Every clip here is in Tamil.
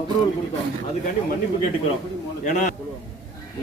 அப்ரூவல் கொடுத்தோம் அதுக்காண்டி மன்னிப்பு கேட்டுக்கிறோம். ஏன்னா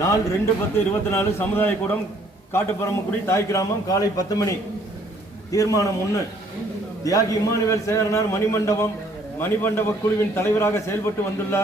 நாள் ரெண்டு பத்து இருபத்தி நாலு சமுதாய கூடம் காட்டுப்பரமக்குடி தாய் கிராமம் காலை பத்து மணி. தீர்மானம் ஒன்று தியாகி இமானுவேல் சேகரனார் மணிமண்டபம் மணிமண்டப குழுவின் தலைவராக செயல்பட்டு வந்துள்ள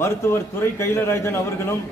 மருத்துவர் துறை கைலராஜன் அவர்களும்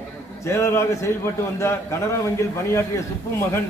செயலராக செயல்பட்டு வந்த கனரா வங்கியில் பணியாற்றிய சுப்பு மகன்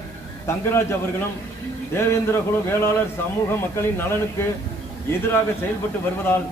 தங்கராஜ் அவர்களும் தேவேந்திர குழு வேளாளர் சமூக மக்களின் நலனுக்கு எதிராக செயல்பட்டு வருவதால்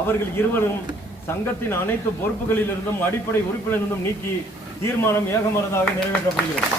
அவர்கள் இருவரும் சங்கத்தின் அனைத்து பொறுப்புகளிலிருந்தும் அடிப்படை உறுப்பிலிருந்தும் நீக்கி தீர்மானம் ஏகமனதாக நிறைவேற்றப்படுகிறது.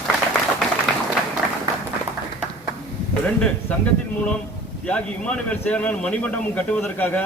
ரெண்டு சங்கத்தின் மூலம் தியாகி இமானுவேல் சேர்னால் மணிமண்டபம் கட்டுவதற்காக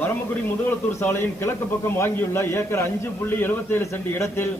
பரமக்குடி முதுகுளத்தூர் சாலையின் கிழக்கு பக்கம் வாங்கியுள்ள ஏக்கர் அஞ்சு புள்ளி எழுபத்தேழு சென்ட் இடத்தில்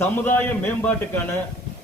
சமுதாய மேம்பாட்டுக்கான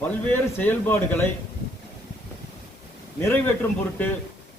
பல்வேறு செயல்பாடுகளை நிறைவேற்றும் பொருட்டு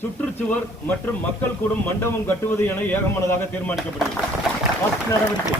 சுற்றுச்சுவர் மற்றும் மக்கள் கூடும் மண்டபம் கட்டுவது என ஏகமனதாக தீர்மானிக்கப்படுகிறது. First நடவடிக்கை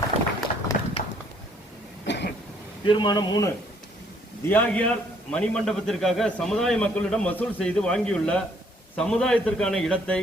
தீர்மானம் மூணு. தியாகியார் மணிமண்டபத்திற்காக சமுதாய மக்களிடம் வசூல் செய்து வாங்கியுள்ள சமுதாயத்திற்கான இடத்தை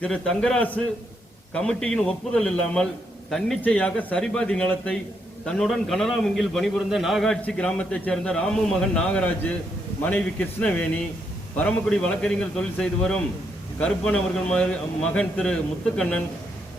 திரு தங்கராசு கமிட்டியின் ஒப்புதல் இல்லாமல் தன்னிச்சையாக சரிபாதி நிலத்தை தன்னுடன் கனரா வங்கியில் பணிபுரிந்த நாகாட்சி கிராமத்தைச் சேர்ந்த ராமு மகன் நாகராஜ் மனைவி கிருஷ்ணவேணி பரமக்குடி வழக்கறிஞர் தொழில் செய்து வரும் கருப்பன் அவர்கள் மகன் திரு முத்துக்கண்ணன்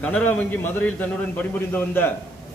கனரா வங்கி மதுரையில் தன்னுடன் பணிபுரிந்து வந்த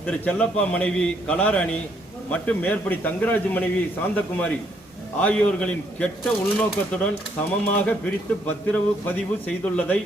திரு செல்லப்பா மனைவி கலாராணி மற்றும் மேற்படி தங்கராஜ் மனைவி சாந்தகுமாரி ஆகியோர்களின் கெட்ட உள்நோக்கத்துடன் சமமாக பிரித்து பத்திரவு பதிவு செய்துள்ளதை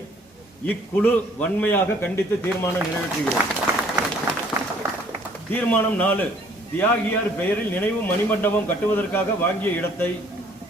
இக்குழு வன்மையாக கண்டித்து தீர்மானம் நிறைவேற்றுகிறது. தீர்மானம் நாலு. தியாகியார் பெயரில் நினைவு மணிமண்டபம் கட்டுவதற்காக வாங்கிய இடத்தை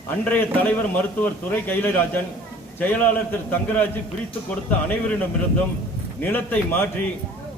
அன்றைய தலைவர் மருத்துவர் துரை கைலராஜன் செயலாளர் திரு தங்கராஜ் பிரித்து கொடுத்த அனைவரிடமிருந்தும் நிலத்தை மாற்றி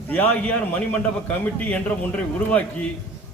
தியாகியார் மணிமண்டப கமிட்டி என்ற ஒன்றை உருவாக்கி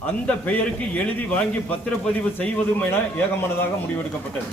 அந்த பெயருக்கு எழுதி வாங்கி பத்திரப்பதிவு செய்வதும் என ஏகமனதாக முடிவெடுக்கப்பட்டது.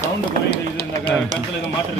சவுண்டு குறையுது இது இந்த க- இதை மாற்று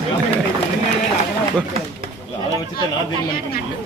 அதை வச்சுதான் நான் தீர்மானிக்க முடியும்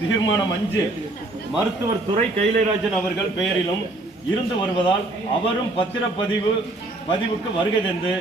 தீர்மானம் அஞ்சு. மருத்துவர் துறை கைலைராஜன் அவர்கள் பெயரிலும் இருந்து வருவதால் அவரும் பத்திரப்பதிவு பதிவுக்கு வருகை தந்து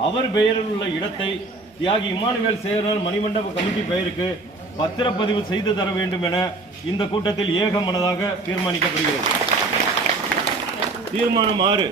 அவர் பெயரில் உள்ள இடத்தை தியாகி இமானுவேல் சேரர் மணிமண்டப கமிட்டி பெயருக்கு பத்திரப்பதிவு செய்து தர வேண்டும் என இந்த கூட்டத்தில் ஏகமனதாக தீர்மானிக்கப்படுகிறது. தீர்மானம் ஆறு.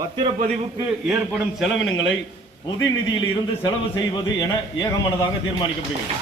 பத்திரப்பதிவுக்கு ஏற்படும் செலவினங்களை பொது நிதியில் இருந்து செலவு செய்வது என ஏகமனதாக தீர்மானிக்கப்படுகிறது.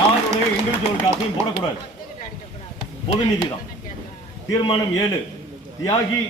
யாருடைய இண்டிவிஜுவல் காசையும் போடக்கூடாது. பொது நிதி தான் தீர்மானம் ஏழு. தியாகி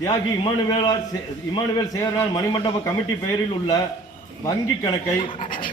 தியாகி இமானுவேலார் இமானுவேல் சேரனார் மணிமண்டப கமிட்டி பெயரில் உள்ள வங்கி கணக்கை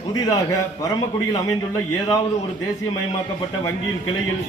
புதிதாக பரமக்குடியில் அமைந்துள்ள ஏதாவது ஒரு தேசியமயமாக்கப்பட்ட வங்கியின் கிளையில்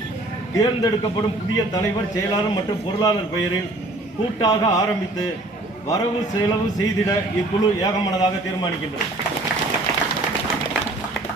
தேர்ந்தெடுக்கப்படும் புதிய தலைவர் செயலாளர் மற்றும் பொருளாளர் பெயரில் கூட்டாக ஆரம்பித்து வரவு செலவு செய்திட இக்குழு ஏகமனதாக தீர்மானிக்கின்றது.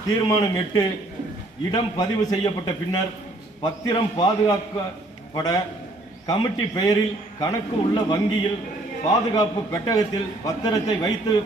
தீர்மானம் எட்டு இடம் பதிவு செய்யப்பட்ட பின்னர் பத்திரம் பாதுகாக்கப்பட கமிட்டி பெயரில் கணக்கு உள்ள வங்கியில் பாதுகாப்பு பெட்டகத்தில் பத்திரத்தை வைத்து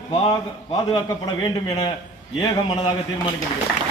பாதுகாக்கப்பட வேண்டும் என ஏகமனதாக தீர்மானிக்கப்படுகிறது.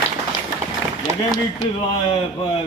எவன் வீட்டு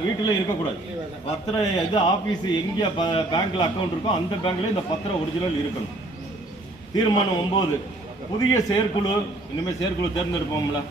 வீட்டில் இருக்கக்கூடாது. பத்திரம் இது ஆபீஸ் எங்கே ப- பேங்க்ல அக்கௌண்ட் இருக்கோ அந்த பேங்க்ல இந்த பத்திரம் ஒரிஜினல் இருக்கணும். தீர்மானம் ஒன்பது புதிய செயற்குழு இனிமேல் செயற்குழு தேர்ந்தெடுப்போம்ல.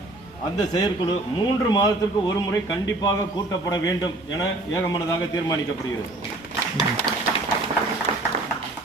அந்த செயற்குழு மூன்று மாதத்திற்கு ஒரு முறை கண்டிப்பாக கூட்டப்பட வேண்டும் என ஏகமனதாக தீர்மானிக்கப்படுகிறது.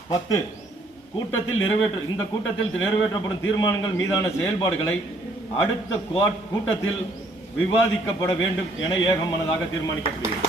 பத்து. கூட்டத்தில் நிறைவேற்ற இந்த கூட்டத்தில் நிறைவேற்றப்படும் தீர்மானங்கள் மீதான செயல்பாடுகளை அடுத்த கூட்டத்தில் விவாதிக்கப்பட வேண்டும் என ஏகமனதாக தீர்மானிக்கப்படுகிறது.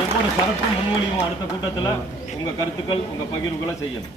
ஒவ்வொரு சரப்பு முன்மொழியும் அடுத்த கூட்டத்தில் உங்கள் கருத்துக்கள் உங்கள் பகிர்வுகளை செய்யணும்.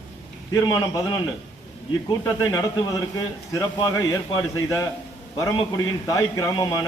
தீர்மானம் பதினொன்று இக்கூட்டத்தை நடத்துவதற்கு சிறப்பாக ஏற்பாடு செய்த பரமக்குடியின் தாய் கிராமமான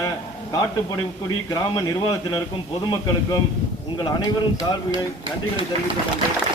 காட்டுப்படிக்குடி கிராம நிர்வாகத்தினருக்கும் பொதுமக்களுக்கும் உங்கள் அனைவரும் சார்புகளை நன்றிகளை தெரிவித்துக் கொண்டு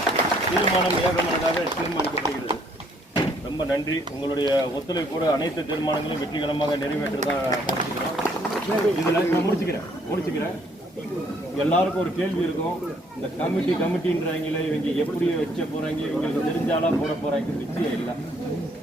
தீர்மானம் ஏகமனதாக தீர்மானிக்கப்படுகிறது. ரொம்ப நன்றி. உங்களுடைய ஒத்துழைப்போடு அனைத்து தீர்மானங்களும் வெற்றிகரமாக நிறைவேற்றதான் இதில் நான் முடிச்சுக்கிறேன். முடிச்சுக்கிறேன். எல்லாருக்கும் ஒரு கேள்வி இருக்கும். இந்த கமிட்டி கமிட்டின்றாங்களே இவங்க எப்படி வச்ச போறாங்க இவங்களுக்கு தெரிஞ்சாலா போட போறாங்க நிச்சயம் இல்லை.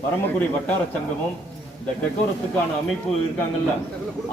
பரமக்குடி வட்டார சங்கமும் இந்த டெக்கோரத்துக்கான அமைப்பு இருக்காங்கல்ல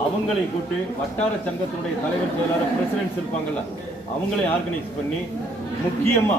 அவங்களை கூட்டு வட்டார சங்கத்தினுடைய தலைவர் செயலாளர் பிரசிடென்ட்ஸ் இருப்பாங்கல்ல அவங்களை ஆர்கனைஸ் பண்ணி முக்கியமா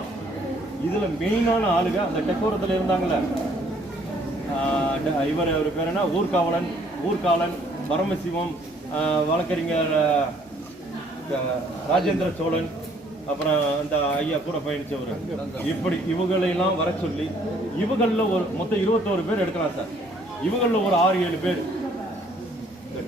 இதுல மெயினான ஆளுங்க அந்த டெக்கோரத்துல இருந்தாங்கல்ல. இவர் அவர் பேர் என்ன? ஊர்காவலன் ஊர்காவலன் பரமசிவம் வழக்கறிஞர் ராஜேந்திர சோழன் அப்புறம் அந்த ஐயா கூட பயணிச்சவர். இப்படி இவங்களையெல்லாம் வர சொல்லி இவங்களில் ஒரு மொத்தம் இருபத்தோரு பேர் எடுக்கலாம் சார். இவங்களில் ஒரு ஆறு ஏழு பேர்.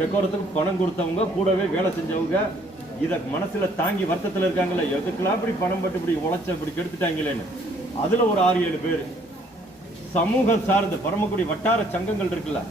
டெக்கோரத்துக்கு பணம் கொடுத்தவங்க கூடவே வேலை செஞ்சவங்க இதை மனசுல தாங்கி வருத்தத்துல இருக்காங்கல்ல எதுக்கெல்லாம் இப்படி பணம் பட்டு இப்படி உழைச்ச இப்படி கெடுத்துட்டாங்களேன்னு. அதுல ஒரு ஆறு ஏழு பேர். சமூகம் சார்ந்து பரமக்குடி வட்டார சங்கங்கள் இருக்குல்ல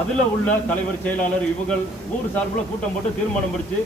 அதுல உள்ள தலைவர் செயலாளர் இவங்கள் ஊர் சார்பில் கூட்டம் போட்டு தீர்மானம் படிச்சு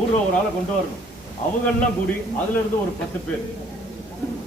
ஊர்ல ஒரு ஆளை கொண்டு வரணும். அவங்கெல்லாம் கூடி அதுல இருந்து ஒரு பத்து பேர்.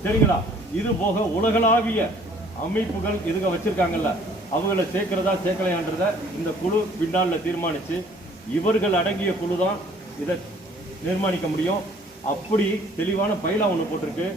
சரிங்களா? இது போக உலகளாவிய அமைப்புகள் இதுக வச்சிருக்காங்கல்ல அவங்கள சேர்க்கிறதா சேர்க்கலையான்றத இந்த குழு பின்னால தீர்மானிச்சு இவர்கள் அடங்கிய குழு தான் இதை நிர்மாணிக்க முடியும். அப்படி தெளிவான பயிலா ஒன்று போட்டிருக்கு.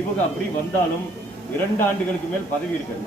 இவங்க அப்படி வந்தாலும் இரண்டு ஆண்டுகளுக்கு மேல் பதவி இருக்கிறது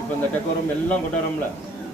இப்போ இந்த டெக்கோரம் எல்லாம் கொண்டாடுறோம்ல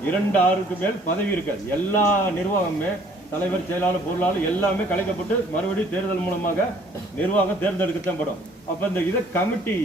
இரண்டு ஆறுக்கு மேல் பதவி இருக்காது. எல்லா நிர்வாகமே தலைவர் செயலாளர் பொருளாளர் எல்லாமே கலைக்கப்பட்டு மறுபடியும் தேர்தல் மூலமாக நிர்வாகம் தேர்ந்தெடுக்கத்தான் படும். அப்போ இந்த இதை கமிட்டி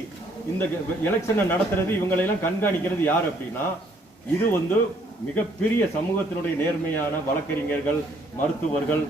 இந்த எலெக்ஷனை நடத்துறது இவங்களையெல்லாம் கண்காணிக்கிறது யார் அப்படின்னா இது வந்து மிகப்பெரிய சமூகத்தினுடைய நேர்மையான வழக்கறிஞர்கள் மருத்துவர்கள்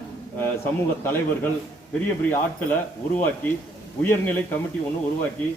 சமூக தலைவர்கள் பெரிய பெரிய ஆட்களை உருவாக்கி உயர்நிலை கமிட்டி ஒன்று உருவாக்கி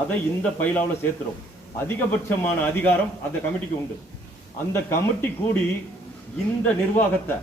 அதை இந்த பைலாவில் சேர்த்துரும் அதிகபட்சமான அதிகாரம் அந்த கமிட்டிக்கு உண்டு. அந்த கமிட்டி கூடி இந்த நிர்வாகத்தை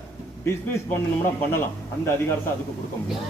டிஸ்மிஸ் பண்ணணும்னா பண்ணலாம். அந்த அதிகாரத்தை அதுக்கு கொடுக்க முடியும்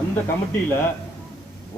அந்த கமிட்டியில்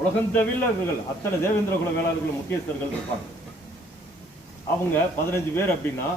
உலகம் இவர்கள். அத்தனை தேவேந்திர குல வேளாளர்கள் முக்கியஸ்தர்கள் இருப்பாங்க. அவங்க பதினஞ்சு பேர் அப்படின்னா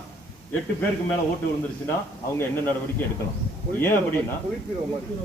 எட்டு பேருக்கு மேல ஓட்டு விழுந்துருச்சுன்னா அவங்க என்ன நடவடிக்கை எடுக்கலாம்? ஏன் அப்படின்னா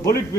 பொலிட்